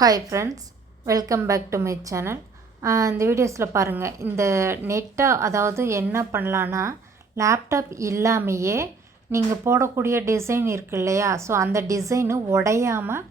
Hi friends welcome back to my channel இந்த வீடியோஸில் பாருங்கள் இந்த நெட்டை அதாவது என்ன பண்ணலான்னா லேப்டாப் இல்லாமையே நீங்கள் போடக்கூடிய டிசைன் இருக்கு இல்லையா? ஸோ அந்த டிசைனு உடையாமல்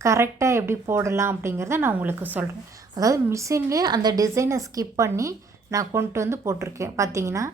கரெக்டாக எப்படி போடலாம் அப்படிங்கிறத நான் உங்களுக்கு சொல்கிறேன் அதாவது மிஷின்லேயே அந்த டிசைனை ஸ்கிப் பண்ணி நான் கொண்டு வந்து போட்டிருக்கேன். பார்த்தீங்கன்னா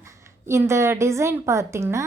இந்த டிசைன் பார்த்திங்கன்னா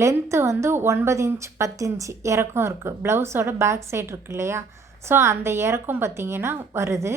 லென்த்து வந்து ஒன்பது இன்ச் பத்து இன்ச் இறக்கம் இருக்குது ப்ளவுஸோட பேக் சைடு இருக்கு இல்லையா? ஸோ அந்த இறக்கம் பார்த்திங்கன்னா வருது.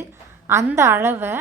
அந்த அளவை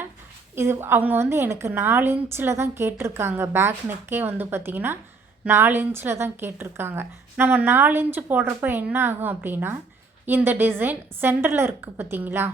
இது அவங்க வந்து எனக்கு நாலு இன்ச்சில் தான் கேட்டிருக்காங்க. பேக் நெக்கே வந்து பார்த்திங்கன்னா நாலு இன்ச்சில் தான் கேட்டிருக்காங்க. நம்ம நாலு இன்ச்சு போடுறப்ப என்ன ஆகும் அப்படின்னா இந்த டிசைன் சென்டரில் இருக்குது பார்த்திங்களா?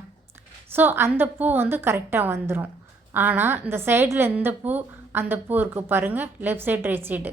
ஸோ அந்த பூ வந்து கரெக்டாக வந்துடும் ஆனால் இந்த சைடில் இந்த பூ அந்த பூ இருக்குது பாருங்கள் லெஃப்ட் சைடு ரைட் சைடு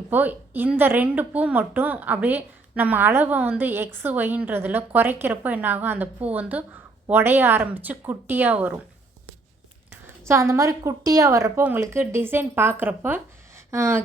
இப்போது இந்த ரெண்டு பூ மட்டும் அப்படியே நம்ம அளவை வந்து எக்ஸு ஒயின்றதில் குறைக்கிறப்போ என்னாகும்? அந்த பூ வந்து உடைய ஆரம்பித்து குட்டியாக வரும். ஸோ அந்த மாதிரி குட்டியாக வர்றப்போ உங்களுக்கு டிசைன் பார்க்குறப்ப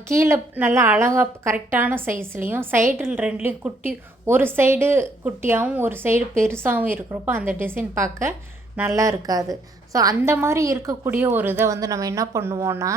கீழே நல்லா அழகாக கரெக்டான சைஸ்லேயும் சைடில் ரெண்டுலேயும் குட்டி ஒரு சைடு குட்டியாகவும் ஒரு சைடு பெருசாகவும் இருக்கிறப்போ அந்த டிசைன் பார்க்க நல்லா இருக்காது. ஸோ அந்த மாதிரி இருக்கக்கூடிய ஒரு இதை வந்து நம்ம என்ன பண்ணுவோன்னா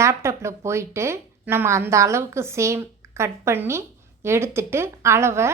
லேப்டாப்பில் போயிட்டு நம்ம அந்த அளவுக்கு சேம் கட் பண்ணி எடுத்துட்டு அளவை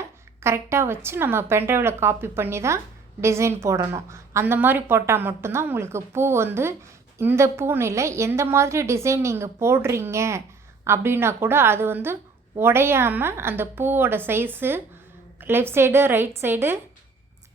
கரெக்டாக வச்சு நம்ம பென்ட்ரைவில் காப்பி பண்ணி தான் டிசைன் போடணும். அந்த மாதிரி போட்டால் மட்டும்தான் உங்களுக்கு பூ வந்து இந்த பூன்னு இல்லை எந்த மாதிரி டிசைன் நீங்கள் போடுறீங்க அப்படின்னா கூட அது வந்து உடையாமல் அந்த பூவோட size left side right side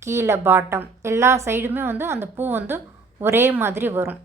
கீழே பாட்டம் எல்லா சைடுமே வந்து அந்த பூ வந்து ஒரே மாதிரி வரும்.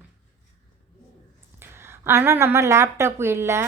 ஆனால் நம்ம லேப்டாப் இல்லை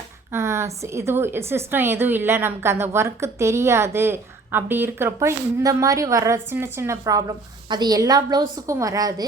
இது சிஸ்டம் எதுவும் இல்லை. நமக்கு அந்த ஒர்க்கு தெரியாது. அப்படி இருக்கிறப்ப இந்த மாதிரி வர்ற சின்ன சின்ன ப்ராப்ளம் அது எல்லா ப்ளவுஸுக்கும் வராது.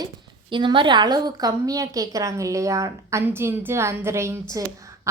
இந்த மாதிரி அளவு கம்மியாக கேட்குறாங்க இல்லையா? அஞ்சு இன்ச்சு அஞ்சரை இன்ச்சு.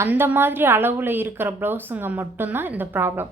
அந்த மாதிரி அளவில் இருக்கிற ப்ளவுஸுங்க மட்டும்தான் இந்த ப்ராப்ளம்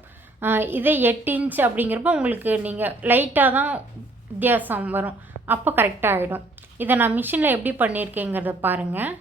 இதே எட்டு இன்ச் அப்படிங்கிறப்ப உங்களுக்கு நீங்கள் லைட்டாக தான் வித்தியாசம் வரும். அப்போ கரெக்டாக ஆகிடும் இதை நான் மிஷினில் எப்படி பண்ணியிருக்கேங்கிறத பாருங்கள்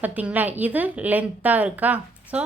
பார்த்திங்களா? இது லென்த்தாக இருக்கா? ஸோ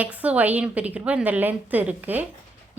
எக்ஸு ஒய்ன்னு பிரிக்கிறப்போ இந்த லென்த்து இருக்குது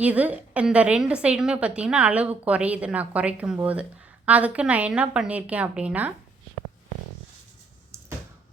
இது இந்த ரெண்டு சைடுமே பார்த்திங்கன்னா அளவு குறையுது நான் குறைக்கும்போது. அதுக்கு நான் என்ன பண்ணியிருக்கேன் அப்படின்னா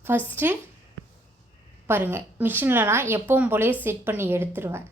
ஃபஸ்ட்டு பாருங்கள் மிஷினில் நான் எப்பவும் போலேயே செட் பண்ணி எடுத்துருவேன்.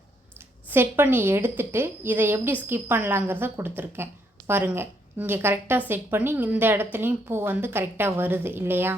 செட் பண்ணி எடுத்துட்டு இதை எப்படி ஸ்கிப் பண்ணலாங்கிறத கொடுத்துருக்கேன். பாருங்கள் இங்கே கரெக்டாக செட் பண்ணி இந்த இடத்துலையும் பூ வந்து கரெக்டாக வருது இல்லையா?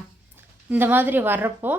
இந்த மாதிரி வர்றப்போ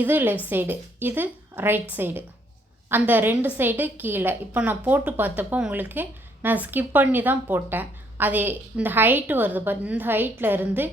இது லெஃப்ட் சைடு இது ரைட் சைடு அந்த ரெண்டு சைடு கீழே. இப்போ நான் போட்டு பார்த்தப்போ உங்களுக்கு நான் ஸ்கிப் பண்ணி தான் போட்டேன். அது இந்த ஹைட்டு வருது பார்த்து இந்த ஹைட்டில் இருந்து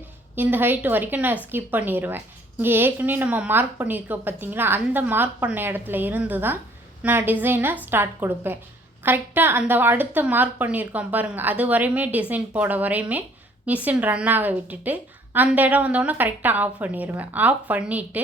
இந்த ஹைட்டு வரைக்கும் நான் ஸ்கிப் பண்ணிடுவேன் இங்கே ஏற்கனவே நம்ம மார்க் பண்ணியிருக்கோம் பார்த்தீங்களா? அந்த மார்க் பண்ண இடத்துல இருந்து தான் நான் டிசைனை ஸ்டார்ட் கொடுப்பேன். கரெக்டாக அந்த அடுத்த மார்க் பண்ணியிருக்கோம் பாருங்கள் அது வரையுமே டிசைன் போட வரையுமே மிஷின் ரன் ஆக விட்டுட்டு அந்த இடம் வந்தோடனே கரெக்டாக ஆஃப் பண்ணிடுவேன் ஆஃப் பண்ணிவிட்டு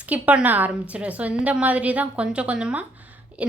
ஸ்கிப் பண்ண ஆரம்பிச்சிடும் ஸோ இந்த மாதிரி தான் கொஞ்சம் கொஞ்சமாக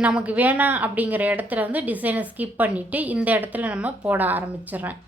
நமக்கு வேணாம் அப்படிங்கிற இடத்துல வந்து டிசைனை ஸ்கிப் பண்ணிவிட்டு இந்த இடத்துல நம்ம போட ஆரம்பிச்சிடுறேன்.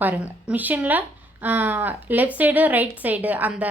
பாருங்கள் மிஷினில் லெஃப்ட் சைடு ரைட் சைடு அந்த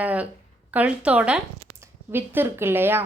கழுத்தோட வித்து இருக்கு இல்லையா?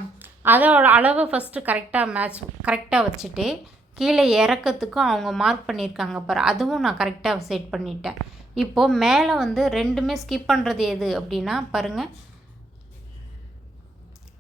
அதோட அளவை ஃபஸ்ட்டு கரெக்டாக மேட்ச் கரெக்டாக வச்சுட்டு கீழே இறக்கத்துக்கும் அவங்க மார்க் பண்ணியிருக்காங்க பாரு. அதுவும் நான் கரெக்டாக செட் பண்ணிட்டேன். இப்போது மேலே வந்து ரெண்டுமே ஸ்கிப் பண்ணுறது எது அப்படின்னா பாருங்கள்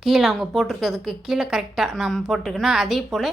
கீழே அவங்க போட்டிருக்கிறதுக்கு கீழே கரெக்டாக நம்ம போட்டிருக்கோன்னா அதே போல்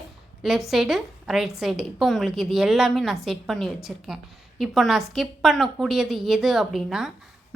லெஃப்ட் சைடு ரைட் சைடு இப்போ உங்களுக்கு இது எல்லாமே நான் செட் பண்ணி வச்சுருக்கேன். இப்போ நான் ஸ்கிப் பண்ணக்கூடியது எது அப்படின்னா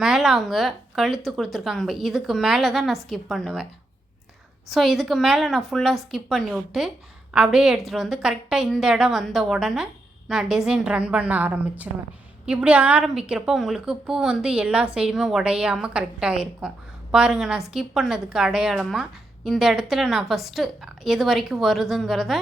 மேலே அவங்க கழுத்து கொடுத்துருக்காங்க இதுக்கு மேலே தான் நான் ஸ்கிப் பண்ணுவேன். ஸோ இதுக்கு மேலே நான் ஃபுல்லாக ஸ்கிப் பண்ணி விட்டு அப்படியே எடுத்துகிட்டு வந்து கரெக்டாக இந்த இடம் வந்த உடனே நான் டிசைன் ரன் பண்ண ஆரம்பிச்சிருவேன். இப்படி ஆரம்பிக்கிறப்போ உங்களுக்கு பூ வந்து எல்லா சைடுமே உடையாமல் கரெக்டாக இருக்கும். பாருங்கள் நான் ஸ்கிப் பண்ணதுக்கு அடையாளமாக இந்த இடத்துல நான் ஃபஸ்ட்டு எது வரைக்கும் வருதுங்கிறத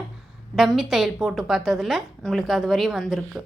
டம்மி தையல் போட்டு பார்த்ததில் உங்களுக்கு அது வரையும் வந்திருக்கு.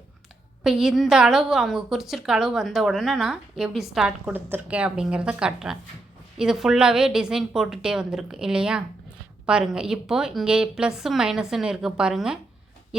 இப்போ இந்த அளவு அவங்க குறிச்சிருக்க அளவு வந்த உடனே நான் எப்படி ஸ்டார்ட் கொடுத்துருக்கேன் அப்படிங்கிறத காட்டுறேன். இது ஃபுல்லாகவே டிசைன் போட்டுகிட்டே வந்திருக்கு இல்லையா? பாருங்கள் இப்போது இங்கே ப்ளஸ்ஸு மைனஸுன்னு இருக்குது பாருங்கள்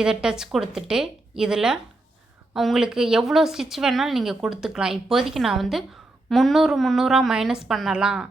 இதை டச் கொடுத்துட்டு இதில் உங்களுக்கு எவ்வளோ ஸ்டிச் வேணாலும் நீங்கள் கொடுத்துக்கலாம். இப்போதைக்கு நான் வந்து முந்நூறு முந்நூறாக மைனஸ் பண்ணலாம்.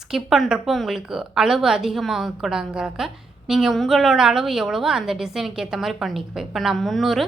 ஸ்கிப் பண்ணுறப்போ உங்களுக்கு அளவு அதிகமாகக்கூடாங்கிறக்க நீங்கள் உங்களோட அளவு எவ்வளவோ அந்த டிசைனுக்கு ஏற்ற மாதிரி பண்ணிக்குவேன் இப்போ நான் முந்நூறு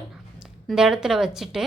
இந்த இடத்துல வச்சுட்டு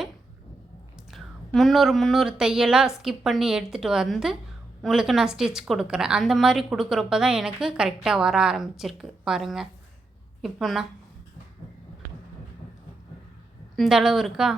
முந்நூறு முந்நூறு தையலாக ஸ்கிப் பண்ணி எடுத்துகிட்டு வந்து உங்களுக்கு நான் ஸ்டிச் கொடுக்குறேன். அந்த மாதிரி கொடுக்குறப்ப தான் எனக்கு கரெக்டாக வர ஆரம்பிச்சிருக்கு. பாருங்கள் இப்போண்ணா இந்த அளவு இருக்கா?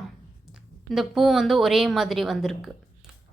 இந்த பூ வந்து ஒரே மாதிரி வந்திருக்கு.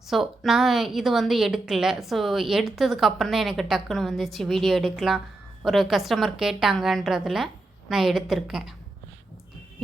ஸோ நான் இது வந்து எடுக்கலை. ஸோ எடுத்ததுக்கப்புறம் தான் எனக்கு டக்குன்னு வந்துச்சு வீடியோ எடுக்கலாம். ஒரு கஸ்டமர் கேட்டாங்கன்றதில் நான் எடுத்திருக்கேன்.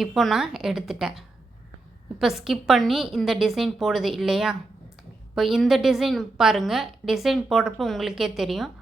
இப்போ நான் எடுத்துட்டேன். இப்போ ஸ்கிப் பண்ணி இந்த டிசைன் போடுது இல்லையா? இப்போ இந்த டிசைன் பாருங்கள் டிசைன் போடுறப்போ உங்களுக்கே தெரியும்.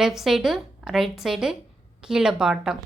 லெஃப்ட் சைடு ரைட் சைடு கீழே பாட்டம்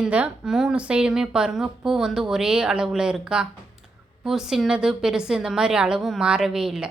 இந்த மூணு சைடுமே பாருங்கள் பூ வந்து ஒரே அளவில் இருக்கா? பூ சின்னது பெருசு இந்த மாதிரி அளவும் மாறவே இல்லை.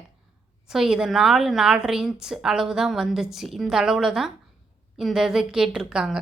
ஸோ இது நாலு நாலரை இன்ச் அளவு தான் வந்துச்சு. இந்த அளவில் தான் இந்த இது கேட்டிருக்காங்க.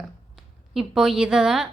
இப்போ இதை தான்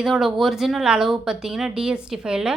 இதோட ஒரிஜினல் அளவு பார்த்திங்கன்னா டிஎஸ்டி ஃபைவில்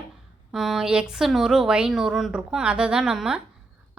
எக்ஸு நூறு ஒய் நூறுன்னு இருக்கும். அதை தான் நம்ம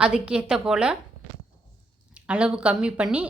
அதுக்கேற்ற போல் அளவு கம்மி பண்ணி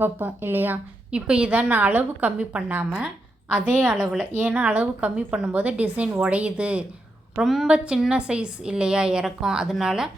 வைப்போம் இல்லையா? இப்போ இதை நான் அளவு கம்மி பண்ணாமல் அதே அளவில் ஏன்னா அளவு கம்மி பண்ணும்போது டிசைன் உடையுது. ரொம்ப சின்ன சைஸ் இல்லையா இறக்கம். அதனால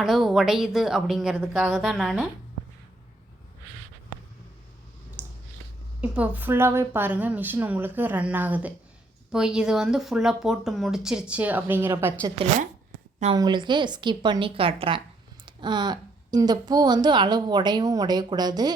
அளவு உடையுது அப்படிங்கிறதுக்காக தான் நான் இப்போ ஃபுல்லாகவே பாருங்கள் மிஷின் உங்களுக்கு ரன் ஆகுது. இப்போ இது வந்து ஃபுல்லாக போட்டு முடிச்சிருச்சு அப்படிங்கிற பட்சத்தில் நான் உங்களுக்கு ஸ்கிப் பண்ணி காட்டுறேன். இந்த பூ வந்து அளவு உடையவும் உடையக்கூடாது.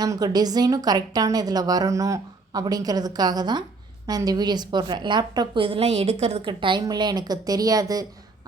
நமக்கு டிசைனும் கரெக்டான இதில் வரணும் அப்படிங்கிறதுக்காக தான் நான் இந்த வீடியோஸ் போடுறேன். லேப்டாப் இதெல்லாம் எடுக்கிறதுக்கு டைம் இல்லை எனக்கு தெரியாது.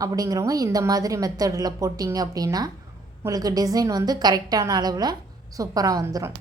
அப்படிங்கிறவங்க இந்த மாதிரி மெத்தடில் போட்டிங்க அப்படின்னா உங்களுக்கு டிசைன் வந்து கரெக்டான அளவில் சூப்பராக வந்துடும்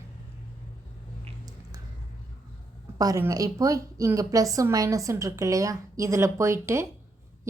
பாருங்கள் இப்போ இங்கே ப்ளஸ்ஸு மைனஸுன்னு இருக்கு இல்லையா? இதில் போயிட்டு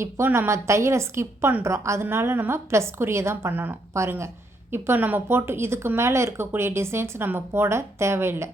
இப்போது நம்ம தையலை ஸ்கிப் பண்ணுறோம் அதனால நம்ம ப்ளஸ் குறியை தான் பண்ணணும். பாருங்கள் இப்போ நம்ம போட்டு இதுக்கு மேலே இருக்கக்கூடிய டிசைன்ஸ் நம்ம போட தேவையில்லை.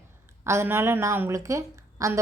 அதனால் நான் உங்களுக்கு அந்த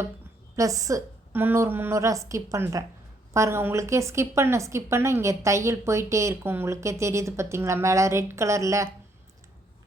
ப்ளஸ்ஸு முந்நூறு முந்நூறாக ஸ்கிப் பண்ணுறேன் பாருங்கள் உங்களுக்கே ஸ்கிப் பண்ண ஸ்கிப் பண்ண இங்கே தையல் போயிட்டே இருக்கும் உங்களுக்கே தெரியுது பார்த்திங்களா மேலே ரெட் கலரில்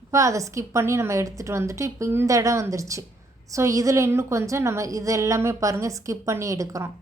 இப்போ அதை ஸ்கிப் பண்ணி நம்ம எடுத்துகிட்டு வந்துட்டு இப்போ இந்த இடம் வந்துருச்சு. ஸோ இதில் இன்னும் கொஞ்சம் நம்ம இது எல்லாமே பாருங்கள் ஸ்கிப் பண்ணி எடுக்கிறோம்.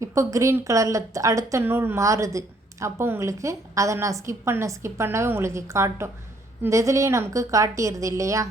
இப்போ க்ரீன் கலரில் அடுத்த நூல் மாறுது. அப்போ உங்களுக்கு அதை நான் ஸ்கிப் பண்ண ஸ்கிப் பண்ணவே உங்களுக்கு காட்டும். இந்த இதுலேயே நமக்கு காட்டிடுது இல்லையா?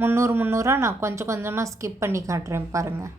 முந்நூறு முந்நூறுரூவா நான் கொஞ்சம் கொஞ்சமாக ஸ்கிப் பண்ணி காட்டுறேன் பாருங்கள்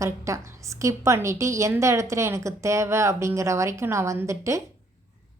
கரெக்டாக ஸ்கிப் பண்ணிவிட்டு எந்த இடத்துல எனக்கு தேவை அப்படிங்கிற வரைக்கும் நான் வந்துட்டு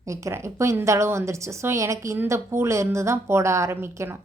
வைக்கிறேன். இப்போ இந்த அளவு வந்துடுச்சு ஸோ எனக்கு இந்த பூவில் இருந்து தான் போட ஆரம்பிக்கணும்.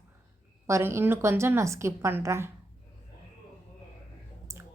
பாருங்க இன்னும் கொஞ்சம் நான் ஸ்கிப் பண்ணுறேன்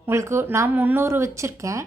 உங்களுக்கு நான் முந்நூறு வச்சுருக்கேன்.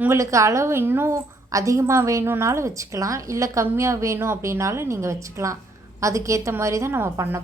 உங்களுக்கு அளவு இன்னும் அதிகமாக வேணும்னாலும் வச்சுக்கலாம். இல்லை கம்மியாக வேணும் அப்படின்னாலும் நீங்கள் வச்சுக்கலாம். அதுக்கேற்ற மாதிரி தான் நம்ம பண்ண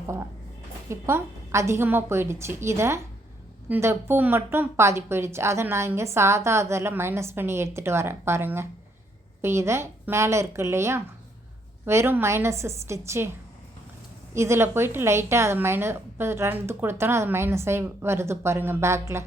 இப்போ அதிகமாக போயிடுச்சு. இதை இந்த பூ மட்டும் பாதி போயிடுச்சு. அதை நான் இங்கே சாதா அதில் மைனஸ் பண்ணி எடுத்துகிட்டு வரேன். பாருங்கள் இப்போ இதை மேலே இருக்கு இல்லையா? வெறும் மைனஸ் ஸ்டிச்சு இதில் போயிட்டு லைட்டாக அதை மைனஸ் இப்போ ரெண்டு கொடுத்தாலும் அது மைனஸ் ஆகி வருது பாருங்கள் பேக்கில்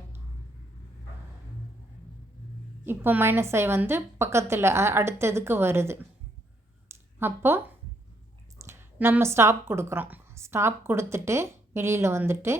இப்போ மைனஸ் ஆகி வந்து பக்கத்தில் அடுத்ததுக்கு வருது. அப்போது நம்ம ஸ்டாப் கொடுக்குறோம். ஸ்டாப் கொடுத்துட்டு வெளியில் வந்துட்டு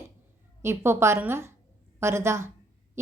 இப்போ பாருங்கள் வருதா?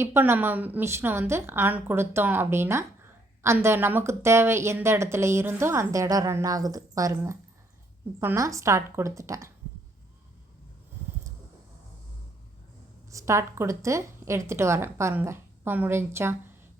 இப்போ நம்ம மிஷினை வந்து ஆன் கொடுத்தோம் அப்படின்னா அந்த நமக்கு தேவை எந்த இடத்துல இருந்தோ அந்த இடம் ரன் ஆகுது. பாருங்கள் இப்போ நான் ஸ்டார்ட் கொடுத்துட்டேன். ஸ்டார்ட் கொடுத்து எடுத்துகிட்டு வரேன். பாருங்கள் இப்போ முடிஞ்சா.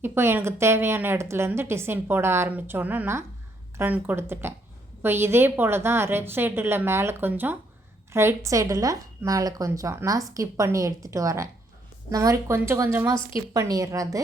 இப்போ எனக்கு தேவையான இடத்துலேருந்து டிசைன் போட ஆரம்பித்தோன்னே நான் ரன் கொடுத்துட்டேன். இப்போ இதே போல் தான் லெஃப்ட் சைடில் மேலே கொஞ்சம் ரைட் சைடில் மேலே கொஞ்சம். நான் ஸ்கிப் பண்ணி எடுத்துகிட்டு வரேன். இந்த மாதிரி கொஞ்சம் கொஞ்சமாக ஸ்கிப் பண்ணிடுறது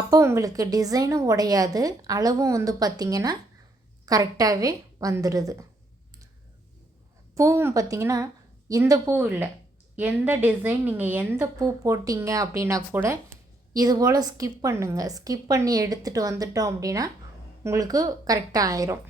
அப்போ உங்களுக்கு டிசைனும் உடையாது. அளவும் வந்து பார்த்திங்கன்னா கரெக்டாகவே வந்துடுது பூவும் பார்த்திங்கன்னா இந்த பூ இல்லை. எந்த டிசைன் நீங்கள் எந்த பூ போட்டிங்க அப்படின்னா கூட இது போல் ஸ்கிப் பண்ணுங்கள் ஸ்கிப் பண்ணி எடுத்துகிட்டு வந்துட்டோம் அப்படின்னா உங்களுக்கு கரெக்டாக ஆயிரும்.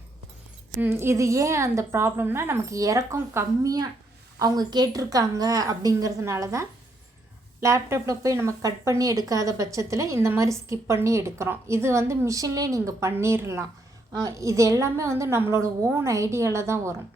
இது ஏன் அந்த ப்ராப்ளம்னா நமக்கு இறக்கம் கம்மியாக அவங்க கேட்டிருக்காங்க அப்படிங்கிறதுனால தான் லேப்டாப்பில் போய் நம்ம கட் பண்ணி எடுக்காத பட்சத்தில் இந்த மாதிரி ஸ்கிப் பண்ணி எடுக்கிறோம். இது வந்து மிஷின்லேயே நீங்கள் பண்ணிடலாம் இது எல்லாமே வந்து நம்மளோட ஓன் ஐடியாவில் தான் வரும்.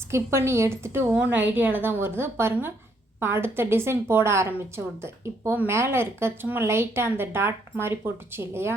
ஸ்கிப் பண்ணி எடுத்துகிட்டு ஓன் ஐடியாவில் தான் வருது. பாருங்கள் இப்போ அடுத்த டிசைன் போட ஆரம்பித்து விடுது இப்போது மேலே இருக்க சும்மா லைட்டாக அந்த டாட் மாதிரி போட்டுச்சு இல்லையா?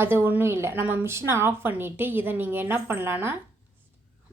அது ஒன்றும் இல்லை. நம்ம மிஷினை ஆஃப் பண்ணிவிட்டு இதை நீங்கள் என்ன பண்ணலான்னா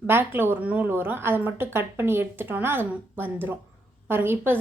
பேக்கில் ஒரு நூல் வரும். அதை மட்டும் கட் பண்ணி எடுத்துட்டோன்னா அது வந்துடும் பாருங்கள் இப்போ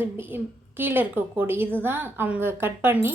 கீழே இருக்கக்கூடிய இதுதான் அவங்க கட் பண்ணி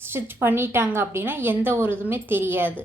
ஸ்டிச் பண்ணிட்டாங்க அப்படின்னா எந்த ஒரு இதுவுமே தெரியாது.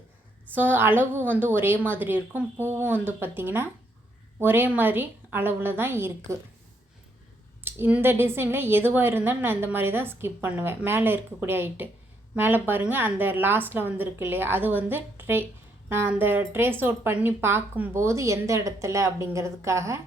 ஸோ அளவு வந்து ஒரே மாதிரி இருக்கும். பூவும் வந்து பார்த்திங்கன்னா ஒரே மாதிரி அளவில் தான் இருக்குது இந்த டிசைனில் எதுவாக இருந்தாலும் நான் இந்த மாதிரி தான் ஸ்கிப் பண்ணுவேன். மேலே இருக்கக்கூடிய ஹைட்டு மேலே பாருங்கள் அந்த லாஸ்ட்டில் வந்துருக்கு இல்லையா? அது வந்து ட்ரே நான் அந்த ட்ரேஸ் அவுட் பண்ணி பார்க்கும்போது எந்த இடத்துல அப்படிங்கிறதுக்காக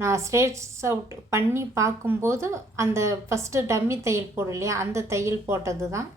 நான் ஸ்ட்ரேட்ஸ் அவுட் பண்ணி பார்க்கும்போது அந்த ஃபஸ்ட்டு டம்மி தையல் போடும் இல்லையா அந்த தையல் போட்டது தான்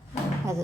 அது.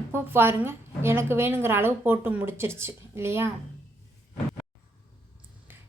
இப்போ பாருங்கள் எனக்கு வேணுங்கிற அளவு போட்டு முடிச்சிருச்சு இல்லையா?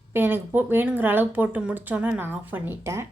இப்போ எனக்கு போ வேணுங்கிற அளவு போட்டு முடித்தோன்னே நான் ஆஃப் பண்ணிட்டேன்.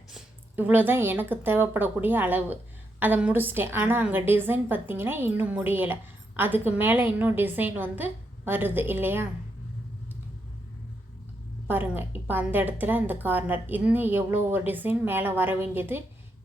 இவ்வளோ தான் எனக்கு தேவைப்படக்கூடிய அளவு. அதை முடிச்சிட்டேன். ஆனால் அங்கே டிசைன் பார்த்தீங்கன்னா இன்னும் முடியலை. அதுக்கு மேலே இன்னும் டிசைன் வந்து வருது இல்லையா? பாருங்கள் இப்போ அந்த இடத்துல இந்த கார்னர் இன்னும் எவ்வளோ ஒரு டிசைன் மேலே வர வேண்டியது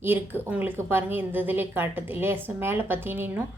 இருக்குது உங்களுக்கு பாருங்கள் இந்த இதிலே காட்டுது இல்லையா? ஸோ மேலே பார்த்தீங்கன்னா இன்னும்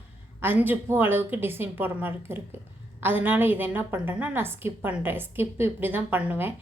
அஞ்சு பூ அளவுக்கு டிசைன் போடுற மாதிரி இருக்குது அதனால் இதை என்ன பண்ணுறேன்னா நான் ஸ்கிப் பண்ணுறேன் ஸ்கிப் இப்படி தான் பண்ணுவேன்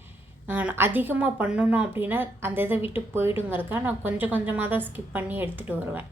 அதிகமாக பண்ணணும் அப்படின்னா அந்த இதை விட்டு போயிடுங்கிறக்கா நான் கொஞ்சம் கொஞ்சமாக தான் ஸ்கிப் பண்ணி எடுத்துகிட்டு வருவேன்.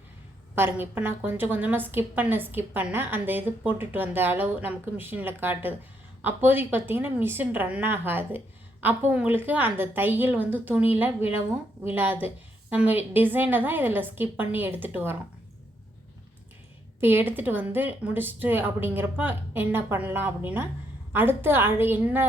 பாருங்கள் இப்போ நான் கொஞ்சம் கொஞ்சமாக ஸ்கிப் பண்ண ஸ்கிப் பண்ண அந்த இது போட்டுட்டு வந்த அளவு நமக்கு மிஷினில் காட்டுது. அப்போதைக்கு பார்த்தீங்கன்னா மிஷின் ரன் ஆகாது. அப்போ உங்களுக்கு அந்த தையல் வந்து துணியில் விழவும் விழாது. நம்ம டிசைனை தான் இதில் ஸ்கிப் பண்ணி எடுத்துகிட்டு வரோம். இப்போ எடுத்துகிட்டு வந்து முடிச்சுட்டு அப்படிங்கிறப்ப என்ன பண்ணலாம் அப்படின்னா அடுத்து அது என்ன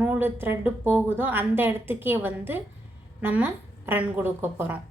நூல் த்ரெட்டு போகுதோ அந்த இடத்துக்கே வந்து நம்ம ரன் கொடுக்க போகிறோம்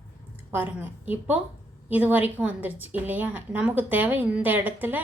பாருங்கள் இப்போது இது வரைக்கும் வந்துருச்சு இல்லையா? நமக்கு தேவை இந்த இடத்துல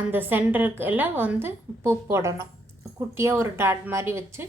அந்த சென்டருக்கெல்லாம் வந்து பூ போடணும். குட்டியாக ஒரு டாட் மாதிரி வச்சு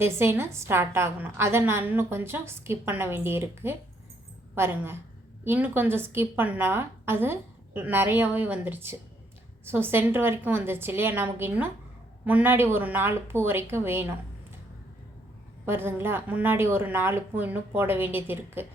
டிசைனு ஸ்டார்ட் ஆகணும். அதை நான் இன்னும் கொஞ்சம் ஸ்கிப் பண்ண வேண்டியிருக்கு. பாருங்கள் இன்னும் கொஞ்சம் ஸ்கிப் பண்ணால் அது நிறையாவே வந்துருச்சு. ஸோ சென்ட்ரு வரைக்கும் வந்துருச்சு இல்லையா? நமக்கு இன்னும் முன்னாடி ஒரு நாலு பூ வரைக்கும் வேணும். வருதுங்களா? முன்னாடி ஒரு நாலு பூ இன்னும் போட வேண்டியது இருக்குது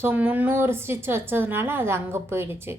ஸோ முந்நூறு ஸ்டிச் வச்சதுனால அது அங்கே போயிடுச்சு.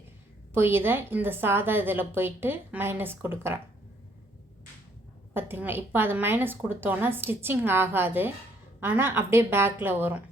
இப்போ இதை இந்த சாதா இதில் போயிட்டு மைனஸ் கொடுக்குறேன். பார்த்திங்களா இப்போ அதை மைனஸ் கொடுத்தோன்னா ஸ்டிச்சிங் ஆகாது. ஆனால் அப்படியே பேக்கில் வரும்.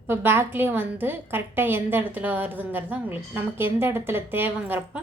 இப்போ பேக்லேயே வந்து கரெக்டாக எந்த இடத்துல வருதுங்கிறது உங்களுக்கு நமக்கு எந்த இடத்துல தேவைங்கிறப்ப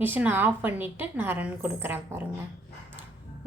மிஷினை ஆஃப் பண்ணிவிட்டு நான் ரன் கொடுக்குறேன் பாருங்கள்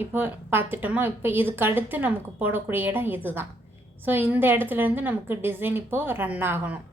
இப்போ பார்த்துட்டோமா? இப்போ இதுக்கு அடுத்து நமக்கு போடக்கூடிய இடம் இது தான் ஸோ இந்த இடத்துலேருந்து நமக்கு டிசைன் இப்போது ரன் ஆகணும்.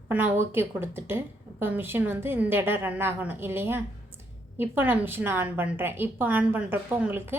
இப்போ நான் ஓகே கொடுத்துட்டு இப்போ மிஷின் வந்து இந்த இடம் ரன் ஆகணும் இல்லையா? இப்போ நான் மிஷினை ஆன் பண்ணுறேன். இப்போ ஆன் பண்ணுறப்போ உங்களுக்கு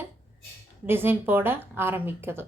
டிசைன் போட ஆரம்பிக்குது.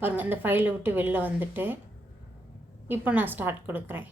பாருங்கள் இந்த ஃபைலை விட்டு வெளில வந்துட்டு இப்போ நான் ஸ்டார்ட் கொடுக்குறேன்.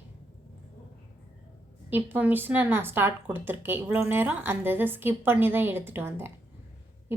இப்போ மிஷினை நான் ஸ்டார்ட் கொடுத்துருக்கேன். இவ்வளோ நேரம் அந்த இதை ஸ்கிப் பண்ணி தான் எடுத்துகிட்டு வந்தேன்.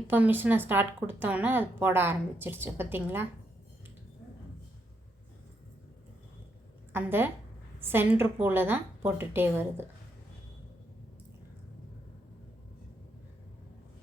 இப்போ மிஷினை ஸ்டார்ட் கொடுத்தோன்னே அது போட ஆரம்பிச்சிருச்சு. பார்த்தீங்களா? அந்த சென்ட்ரு பூவில் தான் போட்டுகிட்டே வருது.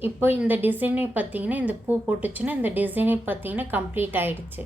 இப்போ இந்த டிசைனே பார்த்தீங்கன்னா இந்த பூ போட்டுச்சுன்னா இந்த டிசைனே பார்த்தீங்கன்னா கம்ப்ளீட் ஆகிடுச்சு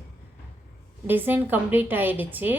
டிசைன் கம்ப்ளீட் ஆகிடுச்சு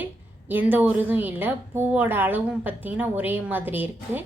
எந்த ஒரு இதுவும் இல்லை. பூவோட அளவும் பார்த்திங்கன்னா ஒரே மாதிரி இருக்குது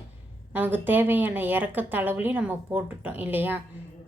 நமக்கு தேவையான இறக்கத்தளவுலேயும் நம்ம போட்டுட்டோம் இல்லையா?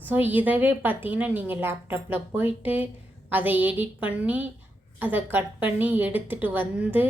ஸோ இதவே பார்த்திங்கன்னா நீங்கள் லேப்டாப்பில் போயிட்டு அதை எடிட் பண்ணி அதை கட் பண்ணி எடுத்துகிட்டு வந்து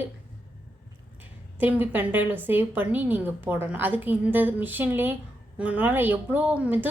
திரும்பி பென்ட்ரைவில் சேவ் பண்ணி நீங்கள் போடணும். அதுக்கு இந்த மிஷின்லேயே உங்களால் எவ்வளோ மிது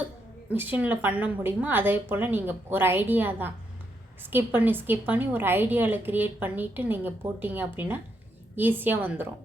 மிஷினில் பண்ண முடியுமோ அதே போல் நீங்கள் ஒரு ஐடியா தான். ஸ்கிப் பண்ணி ஸ்கிப் பண்ணி ஒரு ஐடியாவில் க்ரியேட் பண்ணிவிட்டு நீங்கள் போட்டிங்க அப்படின்னா ஈஸியாக வந்துடும்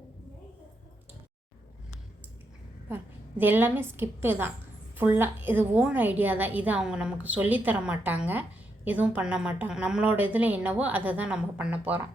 இது எல்லாமே ஸ்கிப்பு தான். ஃபுல்லாக இது ஓன் ஐடியா தான். இது அவங்க நமக்கு சொல்லித்தர மாட்டாங்க. எதுவும் பண்ண மாட்டாங்க. நம்மளோட இதில் என்னவோ அதை தான் நம்ம பண்ண போகிறோம்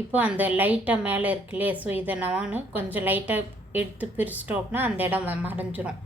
இப்போ அந்த லைட்டாக மேலே இருக்குல்லையே ஸோ இதை நான் கொஞ்சம் லைட்டாக எடுத்து பிரிச்சிட்டோம் அப்படின்னா அந்த இடம் மறைஞ்சிரும்.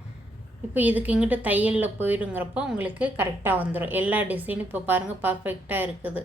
இப்போ இதுக்கு இங்கிட்டு தையலில் போயிடுங்கிறப்போ உங்களுக்கு கரெக்டாக வந்துடும் எல்லா டிசைனும் இப்போ பாருங்கள் பர்ஃபெக்டாக இருக்குது.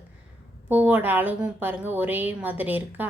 பூவோட அளவும் பாருங்கள் ஒரே மாதிரி இருக்கா?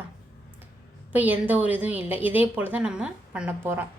இப்போ எந்த ஒரு இதுவும் இல்லை. இதே போல் தான் நம்ம பண்ண போகிறோம்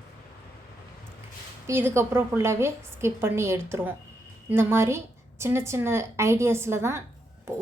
இதுக்கப்புறம் ஃபுல்லாகவே ஸ்கிப் பண்ணி எடுத்துருவோம். இந்த மாதிரி சின்ன சின்ன ஐடியாஸில் தான்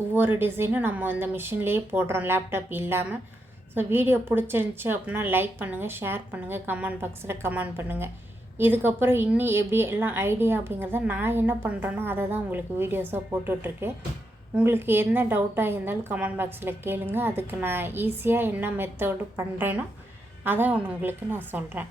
ஒவ்வொரு டிசைனும் நம்ம இந்த மிஷின்லேயே போடுறோம் லேப்டாப் இல்லாமல் ஸோ வீடியோ பிடிச்சிருந்துச்சி அப்படின்னா லைக் பண்ணுங்கள் ஷேர் பண்ணுங்கள் கமெண்ட் பாக்ஸில் கமெண்ட் பண்ணுங்கள் இதுக்கப்புறம் இன்னும் எப்படி எல்லாம் ஐடியா அப்படிங்கிறத நான் என்ன பண்ணுறேனோ அதை தான் உங்களுக்கு வீடியோஸாக போட்டுட்ருக்கேன். உங்களுக்கு என்ன டவுட்டாக இருந்தாலும் கமெண்ட் பாக்ஸில் கேளுங்க. அதுக்கு நான் ஈஸியாக என்ன மெத்தடு பண்ணுறேனோ அதை ஒன்று உங்களுக்கு நான் சொல்கிறேன்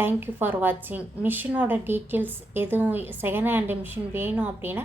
தேங்க்யூ ஃபார் வாட்சிங் மிஷினோட டீட்டெயில்ஸ் எதுவும் செகண்ட் ஹேண்டு மிஷின் வேணும் அப்படின்னா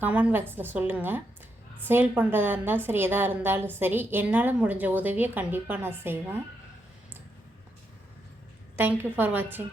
கமெண்ட் பாக்ஸில் சொல்லுங்கள் சேல் பண்ணுறதா இருந்தாலும் சரி எதாக இருந்தாலும் சரி என்னால் முடிஞ்ச உதவியை கண்டிப்பாக நான் செய்வேன். தேங்க்யூ ஃபார் வாட்சிங்